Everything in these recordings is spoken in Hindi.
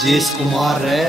अजेश कुमार है।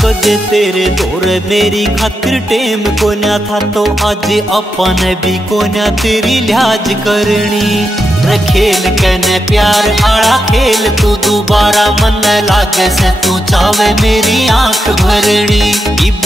कदे तेरे दौर मेरी खातिर टेम को ना था तो आज अपन भी को ना तेरी लिहाज करनी। खेल कने प्यार, आड़ा खेल, तू दोबारा मन लागे से, तू चावे मेरी आँख भरनी।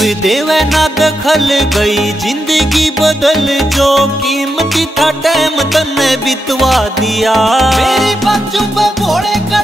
देवे ना दखल गई, ज़िंदगी बदल, जो कीमती था टाइम तन्ने बितवा दिया। मेरे बच्चों पे भोले का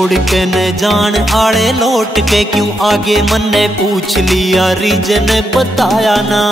छोड़ के न जान आड़े लौट के क्यों आगे मन ने पूछ लिया? रीजन बताया ना।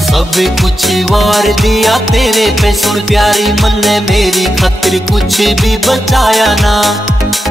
सब कुछ वार दिया तेरे पे, सुन प्यारी मन ने मेरी खातिर कुछ भी बचाया ना।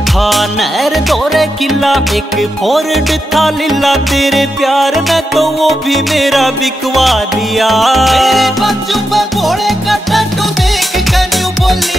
था नहर दौरे किला, एक फोर्ड था लीला, तेरे प्यार में तो वो भी मेरा बिकवा दिया। मेरे बच्चों पे भोले का टट्टू देख कन्यू बोली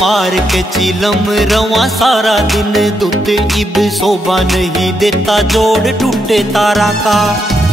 मार के चिलम रवा सारा दिन दुत इब शोभा नहीं देता जोड़ टूटे तारा का।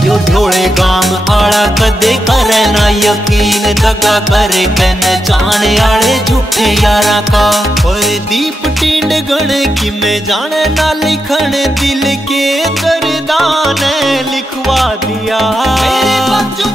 यो ढोले गाम आड़ा कदे करे ना यकीन दगा करे कन जाने आड़े झूठे यारा का। ओए दीप टींड गण कि मैं जाने ना लिखण दिल के दरदान, लिखवा दिया। मेरे बच्चों